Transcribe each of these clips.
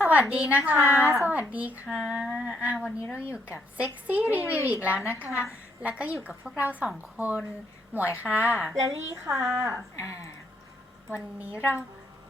สวัสดีนะคะค่ะสวัสดีค่ะอ่าวันนี้เราอยู่กับเซ็กซี่รีวิวอีกแล้วนะคะ แล้วก็อยู่กับพวกเราสองคน หมวยค่ะ แลลี่ค่ะ อ่า วันนี้เรา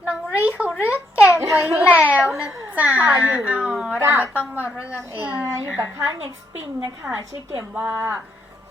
น้องรี่เขาเลือกเกมไว้แล้วนะจ๊ะค่ะอยู่อ๋อกับเราไม่ต้องมาเลือกเองใช่อยู่กับค่าย Next Spin นะคะ ชื่อเกมว่า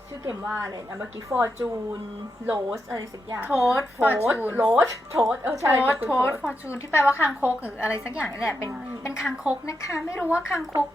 ชื่อเกมว่าอะไรนะเมื่อกี้ Fortune Rose อะไรสักอย่างโทษฟอร์จูนโรสโทษเออโทใช่ษโทษฟอร์จูนที่แปลว่าคางคกหรืออะไรสักอย่างนี่แหละเป็นใช่เป็นคางคกนะคะ ไม่รู้ว่าคางคก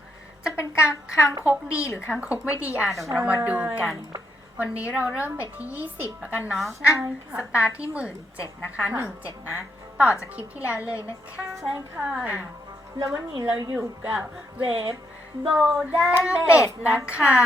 จะเป็นการคางคกดีหรือคางคกไม่ดีอะเดี๋ยวเรามาดูกัน วันนี้เราเริ่มเบ็ดที่ 20 แล้วกันเนาะใช่อะค่ะสตาร์ทที่หมื่นเจ็ดนะคะค่ะ หนึ่งเจ็ดนะ ต่อจากคลิปที่แล้วเลยนะคะใช่ค่ะ อะ แล้ววันนี้เราอยู่กับเว็บโบด้าด้าเบเบ็ดดนะนะคะคะ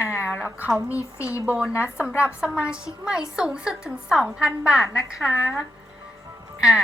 อ่าแล้วเขามีฟรีโบนัสสำหรับสมาชิกใหม่สูงสุดถึง 2,000 บาทนะคะอ่า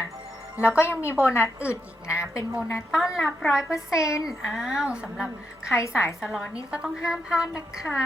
แล้วก็ยังมีโบนัสอื่นอีกนะ เป็นโบนัสต้อนรับร้อยเปอร์เซ็นต์อ้าวสำหรับใครสายสล็อตนี่ก็ต้องห้ามพลาดนะคะ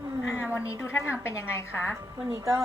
อืมอ่าวันนี้ดูท่าทางเป็นยังไงคะ วันนี้ก็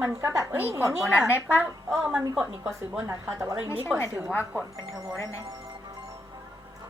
มันก็แบบเอ้ยมีกดเนี่โบยนัสได้ปะเออมันมีกดนี่กดซื้อโบนัสค่ะแต่ว่าเรายังไม่ไม่ใช่กดหมายถึซื้งอว่ากดเป็นเทอร์โบได้ไหม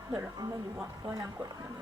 เดี๋ยวเราไม่รู้ว่าว่านางกดยังไง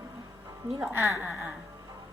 นี่เหรอ อ่าอ่าอ่า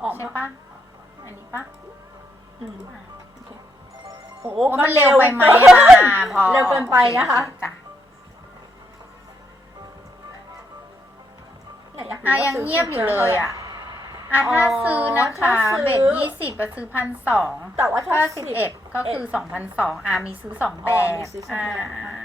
ออกใช่มาปะอันนี้ปะอืมอ่าโอ้โหว่ามันเร็วไปไหมเกิน อะพอเร็วเกินไปโอนะคะโอเจ้ะไหนอยากรู้อะว่ายังซื้เงียบอยู่เลยอะอะอ๋อถ้าซื้อนะคะ ถ้าซื้อ เบ็ดยี่สิบก็ซื้อพันสอง แต่ว่าถ้าถ้าสิสิบบเอ็ดก็คือสองพันสองอะมีซื้อสองแบอ๋อบมีซื้อสองแบบอ่า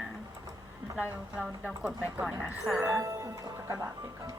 เราเราเรากดไปก่อนนะคะกดกระบาดไปก่อน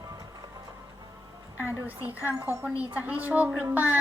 อะดูซีข้างคกวันนี้จะให้โชคหรือเปล่า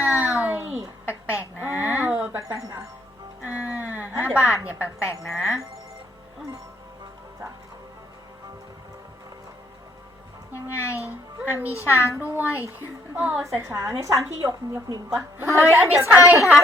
ใช่แปลกๆเอนะอแปลกๆนะ อ่าอะห้าเดี๋ยวบาทเนี่ยแปลกๆนะ ยังไงอะมีช้างด้วย โอ้ใส่ช้างในช้างที่ยกยกนิ้วปะเฮ้ยไม่ใช่ค่ะ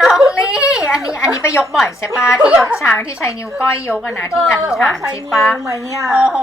น้องลี่ อันนี้อันนี้ไปยกบ่อยใช่ปะที่ยกช้างที่ใช้นิ้วก้อยยกอะนะที่อธิษฐานเออว่ใช่ปะนิ้วไหมเนี่ยโอ้โห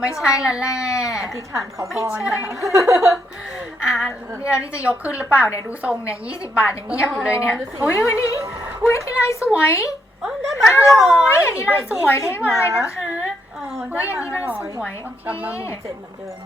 ไม่ใช่ละแหละอธิษฐานขอพไม่รใช่นะคะอ่าเนี่ยนี่จะยกขึ้นหรือเปล่าเนี่ยดูทรงเนี่ยยี่สิบาทยังเงียบอยู่เลยเนี่ยดูสิอุ้ยวันนี้อุ้ยอันนี้ลายสวยเออได้มาห้าร้อเฮ้ยยอันนี้ลายสวยได้วายนะคะเออเฮ้ได้ยอันมานี้ห้าลายร้อสยวยโอเคกลับมาหมื่นเจ็ดเหมือนเดิม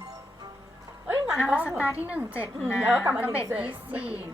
เอ้ยงานอะก็ มาสตาร์ทที่หนึ่งเจ็ดอืมนะแล้วก็กลับมาก็เบ็ด17 ยี่สิบ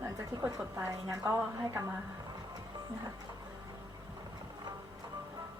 หลังจากที่กดกดไปนะก็ให้กลับมานะคะ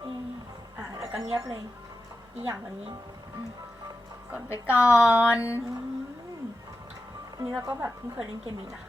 เอออะแล้วก็เงียบเลยอีกอย่างวันนี้ กดไปก่อน อืมอันนี้เราก็แบบเพิ่งเคยเล่นเกมนี้นะ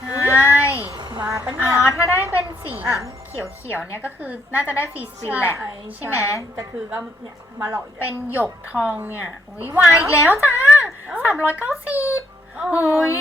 ใช่มาปะอ๋เนี่อย ถ้าได้เป็นสีอะเขียวๆเนี่ยก็คือน่าจะได้ฟรีสปินแหละ ใช่ไหม แต่คือก็เนี่ยมาหลอกอีกแล้ว เป็นหยกทองเนี่ยอุ้ยวายอีกแล้วจ้าอ้าวสามร้อยเก้าสิบอ๋อเฮ้ย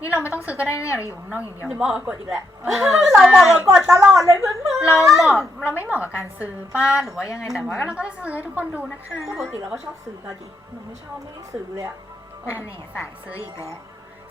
นี่เราไม่ต้องซื้อก็ได้เนี่ยเราอยู่ข้างนอกอย่างเดียวเดี๋ยวบอกว่ากดอีกแล้วเออเราใช่บอกว่ากดตลอดเลยเพื่อนๆเราเหมาะเราไม่เหมาะกับการซื้อป้าหรือว่ายังไงแต่ว่าเราก็จะซื้อให้ทุกคนดูนะคะปกติเราก็ชอบซื้อกันดิหนูไม่ชอบไม่ได้ซื้อเลยอะอ่าเนี่ยสายซื้ออีกแล้ว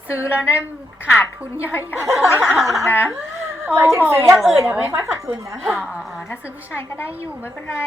ซื้อแล้วได้ขาดทุนย่อยๆก็ไม่เอานะไปถึงซื้ออย่างอื่นอะไม่ค่อยขาดทุนนะอ๋ออ๋ออ๋อถ้าซื้อผู้ชายก็ได้อยู่ไม่เป็นไร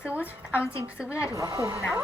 ซื้อผู้เอาจริงๆซื้อผู้ชายถือว่าคุ้มนะ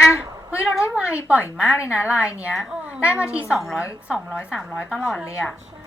อะเฮ้ยเราได้ไวบ่อยมากเลยนะลายเนี้ย ได้มาทีสองร้อยสองร้อยสามร้อยตลอดเลยอะใช่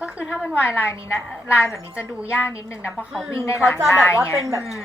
ก็คือถ้ามันวายลายนี้นะลายแบบนี้จะดูยากนิดนึงนะเพราะเขาวิ่งได้หเขาลายจะแบลาบยว่าไงเป็นแบบอืม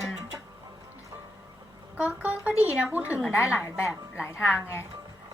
ก็ก็ก็ดีนะพูดถึงอือะมได้หลายแบบหลายทางไง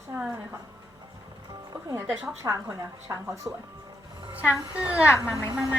ใช่ค่ะ ก็คือแต่ชอบช้างคนเนี้ยช้างเขาสวย ช้างเผือกมาไหมมาไหม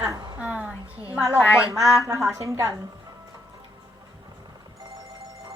อะอ๋อโอเคมาหลอกไปบ่อยมากนะคะ เช่นกัน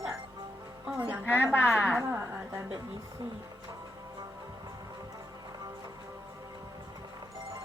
เนี่ยเอออย่างสิบห้าบาทสิบห้าบาทอาจจะเบ็ดยี่สิบ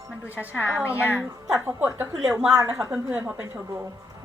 มันดูช้าเอๆไหมอมันอะแต่พอกดก็คือเร็วมากนะคะ เพื่อนๆพอเป็นเทอร์โบ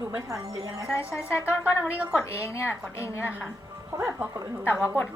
ดูไม่ทันหรือยังไงใช่ใช่ใช่ก็ก็น้องลี่ก็กดเองเนี่ยกดเองนี่แหละค่ะเพราะแบบพอกดเป็นเทอร์โบแต่ว่ากด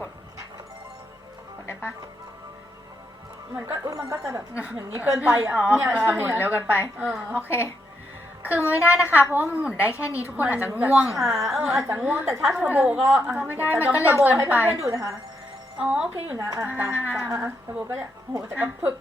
กดกด ได้ปะมันก็อุ้ยมันก็จะแบบอย่างนี้เกินไปอะอ๋อเนี่ยเออใช่หมุนอะเร็วเกันไปเออโอเค คือมันไม่ได้นะคะ เพราะว่ามันหมุนได้แค่นี้ทุกคนอาจจะง่วงแบบช้าเอออาจจะง่วงแต่ถ้าเทอร์โบก็อะก็ไม่ได้แต่มันก็ต้องเร็วเกินให้ไปเพื่อนๆดูนะคะอ๋อโอเคอยู่นะอะอ่าแต่แต่อะอะเทอร์โบก็จะโอ้โหแต่ก็พึบ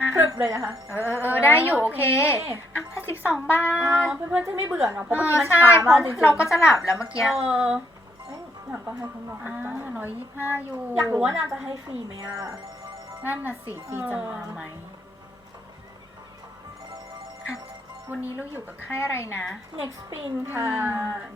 อะพึบเลยนะคะเออเออเออได้อยู่โอเค อะห้าสิบสองบาอ๋อทเพื่อนๆจะไม่เบื่อเนาะเพราะเมื่อกี้เออมันใช่ช้าเพมากราะจริงๆเราก็จะหลับแล้วเมื่อกี้เออเอ้ย นางก็ให้ข้างนอกอ่ากันร้อยยี่ห้าอยู่อยากรู้ว่านางจะให้ฟรีไหมอะ นั่นน่ะสิฟรีจะมาไหมอะวันนี้เราอยู่กับค่ายอะไรนะ next spin ค่ะ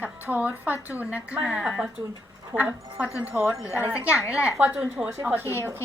กับโทสฟอร์จูนนะคะไม่ค่ะ fortune โทอะสฟอร์จูนโทสหรืออะไรใช่สักอย่างนี่แหละ fortune โทสชื่อโอเค fortune โอเค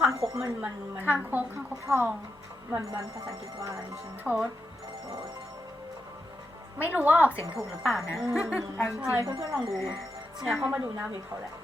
คางคกมันมันมันข้างคกข้างคกทอง มันมันภาษาอังกฤษว่าอะไรใช่ไหมโทสโทส ไม่รู้ว่าออกเสียงถูกหรือเปล่านะอืมเอาจริง ใช่เพื่อนๆลองดูเนี่ยเข้ามาดูหน้าเว็บเขาแหละ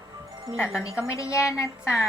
มีแต่ตอนนี้ก็ไม่ได้แย่นะจ๊ะ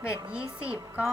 เบ็ดยี่สิบก็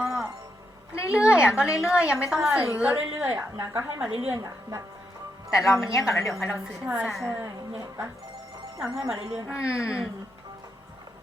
เรื่อยๆอะก็เรื่อยๆ ยังไม่ต้องซื้อ ใช่ก็เรื่อยๆอะนะก็ให้มาเรื่อยๆนะแบบแต่รอมันเงียบก่อนแล้วเดี๋ยวค่อยเราซื้อนะใช่จ๊ะใช่เนี่ยเห็นปะนางให้มาเรื่อยๆนะอืม อืม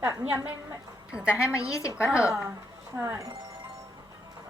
แบบเนี้ยไม่ไม่ถึงจะให้มายี่สิบก็เถอะาใช่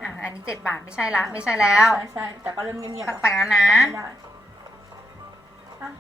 อะอันนี้เจ็ดบาทไม่ใช่ละ ไม่ใช่แล้ว ใช่ใช่แต่ก็เริ่มเงียบๆแปลกๆแล้วนะ ไม่ได้ อะ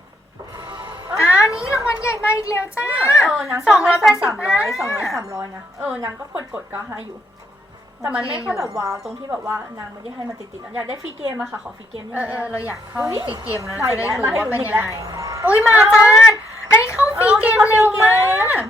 อ่านี่รางวัลใหญ่มาอีกแล้วจ้า เออนางสองร้อยแปดสิบสามร้อยห้าสองร้อยสามร้อยนะ เออนางก็กดกดๆก็ให้อยู่ แต่มันไม่โอเคค่อยแบบว้าวตรงที่แบบว่านางไม่ได้ให้มาติดๆแล้วอยากได้ฟรีเกมอะค่ะ ขอฟรีเกมได้เอไหอเออมเราอยากเข้าอุ๊ยฟรีเกมแล้วมาจะอีกได้แล้วรู้มาให้ว่าเป็นลุ้นอีกยังแล้วไง อุ้ยมาจ้านได้เข้าฟรีเกมเร็วมาก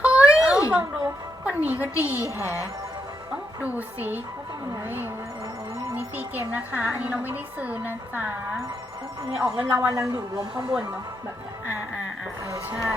เฮ้ย เอ้าลองดู วันนี้ก็ดีแฮะ เอ้า ดูสิ ฟรีเกมนะคะ อันนี้เราไม่ได้ซื้อนะจ๊ะเนี่ยออกเงินรางวัลนางอยู่รวมข้างบนเนาะแบบเนี้ยอ่าอ่าอ่าเออใช่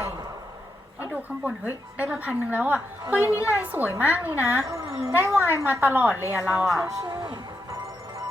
ให้ดูข้างบนเฮ้ยได้มาพันหนึ่งแล้วอะเฮ้ยอันนี่ลายสวยมากเลยนะอืมได้วายมาตลอดเลยอะเราอะใช่ใช่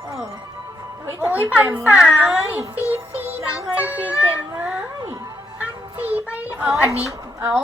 เออเฮ้ยแต่โอ้ยฟรีพันเกมสามง่ายฟรีฟรีนานะงให้ฟรีเกมง่ายพันฟรีไปเลยเอ้าอันนี้ เอ้า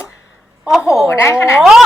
โอ้โห ได้ขนาดโอ้นี้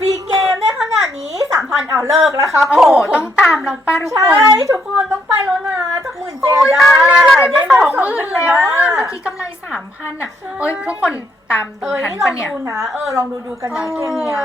ฟรีเกมได้ขนาดนี้สามพันเอาเลิกแล้วครับโอ้โหผมต้องตามเราป้าทุกคใช่นทุกคนต้องไปแล้วนะจากหมื่นเจ็ดโอ้ยตายแล้วเราได้มาสองหมื่นแล้วอะนะเมื่อกี้กำไรสามพันอะใช่เอ้ยทุกคนตามเอดูอทันนี่ลอปะงเนี่ย ดูนะ เออลองดูดูกันนะเออ เกมเนี้ย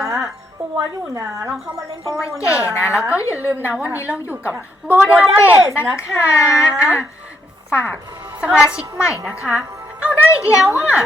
ปัวอยู่นะลองเข้ามาเล่นกันโอ้ยดูนะเก๋นะ แล้วก็อย่าลืมนะวันนี้เราอยู่กับโบโบดาดาเบเบสสนะนะคะคะ อะฝากสมาชิกใหม่นะคะ เอาได้อีกแล้วอะอะ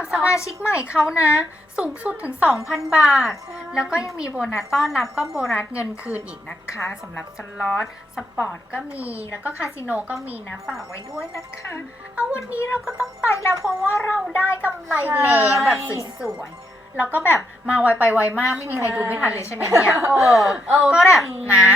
กับสมาชิกใหม่เขานะ สูงสุดถึง 2,000 บาท แล้วก็ยังมีโบนัสต้อนรับก็โบนัสเงินคืนอีกนะคะสำหรับสล็อตสปอร์ตก็มีแล้วก็คาสิโนก็มีนะฝากไว้ด้วยนะคะ เอาวันนี้เราก็ต้องไปแล้วเพราะว่าเราได้กำไรแล้วแบบสวยๆแล้วก็แบบมาไวไปไวมากไม่มีใครดูไม่ทันเลยใช่ไหมเนี่ยเออเออก็แบบนะ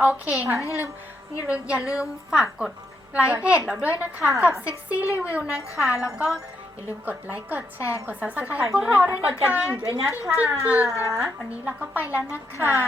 โอเคงั้นค่ะอย่าลืมอย่าลืมอย่าลืมฝากกดไลค์เพจเราด้วยนะคะค่ะกับ Sexy Review นะคะ แล้วก็ อย่าลืมกดไลค์กดแชร์กด subscribe subscribe พวกเราด้วยกนะดกระคะดิ่งด้วยนะคะกิ๊กๆๆวันนี้เราก็ไปแล้วนะคะค่ะ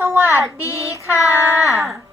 สวัสดีค่ะ